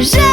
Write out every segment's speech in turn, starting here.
Desejar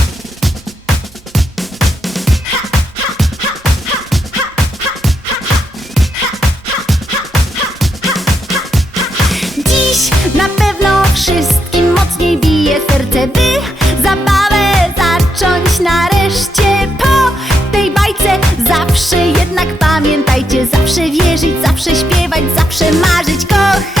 wszystkim mocniej bije serce, by zabawę zacząć nareszcie po tej bajce. Zawsze jednak pamiętajcie, zawsze wierzyć, zawsze śpiewać, zawsze marzyć, kochać.